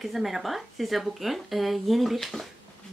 Herkese merhaba. Size bugün e, yeni bir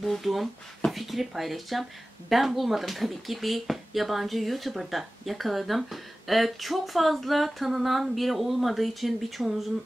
bulduğum fikri paylaşacağım. Ben bulmadım tabii ki bir yabancı YouTuber'da yakaladım. E, çok fazla tanınan biri olmadığı için birçoğunuzun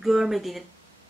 görmediğini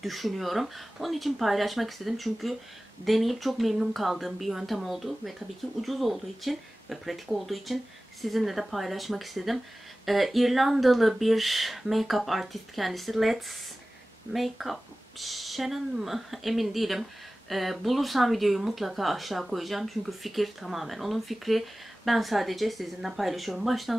düşünüyorum. Onun için paylaşmak istedim çünkü deneyip çok memnun kaldığım bir yöntem oldu ve tabii ki ucuz olduğu için ve pratik olduğu için sizinle de paylaşmak istedim. E, İrlandalı bir make-up artist kendisi. Let's Make-up Shannon mı? Emin değilim. Ee, bulursam videoyu mutlaka aşağı koyacağım. Çünkü fikir tamamen onun fikri. Ben sadece sizinle paylaşıyorum. Baştan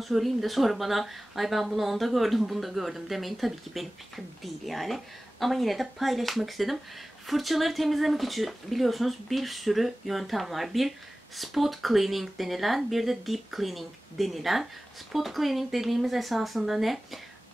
söyleyeyim de sonra bana ay ben bunu onda gördüm, bunda gördüm demeyin. Tabii ki benim fikrim değil yani. Ama yine de paylaşmak istedim. Fırçaları temizlemek için biliyorsunuz bir sürü yöntem var. Bir spot cleaning denilen, bir de deep cleaning denilen. Spot cleaning dediğimiz esasında ne?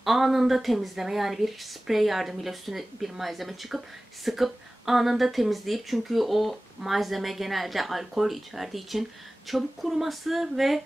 Anında temizleme yani bir sprey yardımıyla üstüne bir malzeme çıkıp sıkıp anında temizleyip çünkü o malzeme genelde alkol içerdiği için çabuk kuruması ve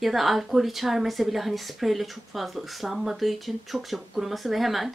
ya da alkol içermese bile hani spreyle çok fazla ıslanmadığı için çok çabuk kuruması ve hemen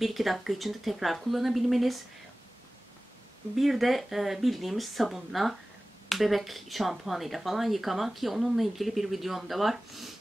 1-2 dakika içinde tekrar kullanabilmeniz. Bir de e, bildiğimiz sabunla bebek şampuanıyla falan yıkama ki onunla ilgili bir videom da var.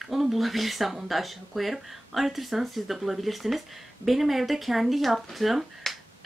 Onu bulabilirsem onu da aşağı koyarım. Aratırsanız siz de bulabilirsiniz. Benim evde kendi yaptığım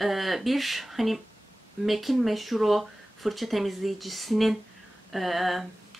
e, bir hani MAC'in meşhur o fırça temizleyicisinin e,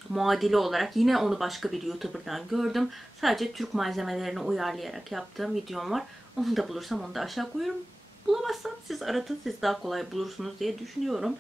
muadili olarak yine onu başka bir YouTuber'dan gördüm. Sadece Türk malzemelerini uyarlayarak yaptığım videom var. Onu da bulursam onu da aşağı koyuyorum. Bulamazsam siz aratın siz daha kolay bulursunuz diye düşünüyorum.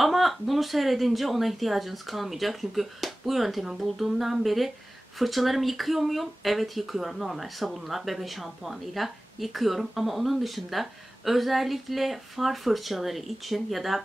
Ama bunu seyredince ona ihtiyacınız kalmayacak. Çünkü bu yöntemi bulduğumdan beri fırçalarımı yıkıyor muyum? Evet yıkıyorum. Normal sabunla, bebe şampuanıyla yıkıyorum. Ama onun dışında özellikle far fırçaları için ya da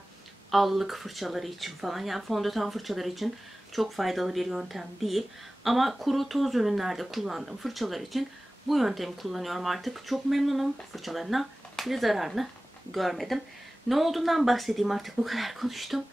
allık fırçaları için falan yani fondöten fırçaları için çok faydalı bir yöntem değil. Ama kuru toz ürünlerde kullandığım fırçalar için bu yöntemi kullanıyorum artık. Çok memnunum. Fırçalarına bir zararını görmedim. Ne olduğundan bahsedeyim artık. Bu kadar konuştum.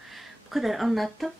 Bu kadar anlattım.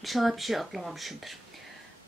İnşallah bir şey atlamamışımdır.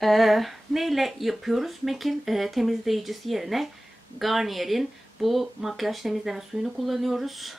Ee, neyle yapıyoruz? MAC'in e, temizleyicisi yerine Garnier'in bu makyaj temizleme suyunu kullanıyoruz.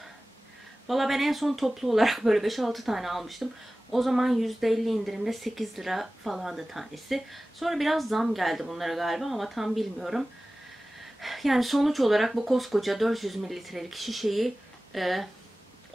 Valla ben en son toplu olarak böyle 5-6 tane almıştım. O zaman %50 indirimde 8 lira falandı tanesi. Sonra biraz zam geldi bunlara galiba ama tam bilmiyorum. Yani sonuç olarak bu koskoca 400 mililitrelik şişeyi e,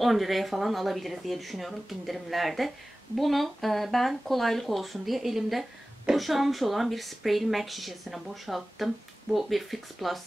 10 liraya falan alabiliriz diye düşünüyorum indirimlerde. Bunu e, ben kolaylık olsun diye elimde boşalmış olan bir spreyli MAC şişesine boşalttım. Bu bir Fix Plus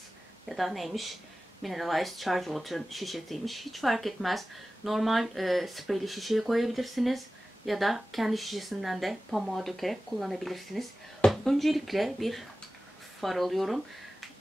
ya da neymiş? Mineralized Charge Water'ın şişesiymiş. Hiç fark etmez. Normal e, spreyli şişeye koyabilirsiniz. Ya da kendi şişesinden de pamuğa dökerek kullanabilirsiniz. Öncelikle bir far alıyorum.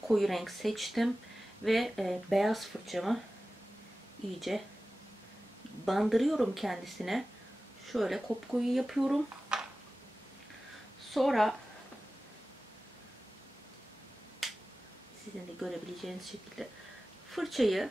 Koyu renk seçtim. Ve e, beyaz fırçamı iyice bandırıyorum kendisine. Şöyle kopkoyu yapıyorum. Sonra sizin de görebileceğiniz şekilde fırçayı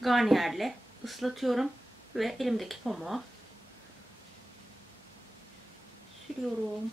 garnierle ıslatıyorum ve elimdeki pamuğa sürüyorum.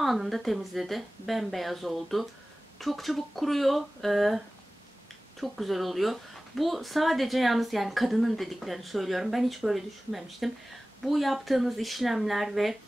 Anında temizledi. Bembeyaz oldu. Çok çabuk kuruyor. Ee, çok güzel oluyor. Bu sadece yalnız yani kadının dediklerini söylüyorum. Ben hiç böyle düşünmemiştim. Bu yaptığınız işlemler ve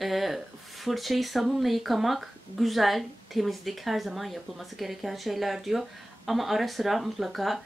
e, fırçayı sabunla yıkamak güzel, temizlik her zaman yapılması gereken şeyler diyor. Ama ara sıra mutlaka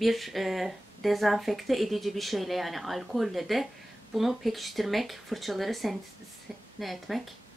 bir e, dezenfekte edici bir şeyle yani alkolle de bunu pekiştirmek, fırçaları sen, ne etmek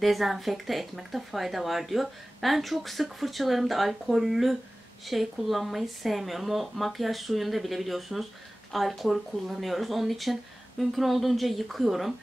dezenfekte etmekte fayda var diyor. Ben çok sık fırçalarımda alkollü şey kullanmayı sevmiyorum. O makyaj suyunda bile biliyorsunuz alkol kullanıyoruz. Onun için mümkün olduğunca yıkıyorum.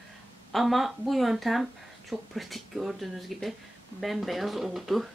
Ama bu yöntem çok pratik gördüğünüz gibi bembeyaz oldu.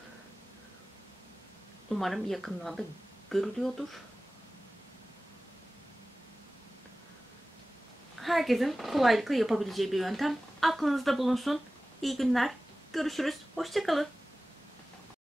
Umarım yakından da görülüyordur. Herkesin kolaylıkla yapabileceği bir yöntem. Aklınızda bulunsun. İyi günler. Görüşürüz. Hoşçakalın.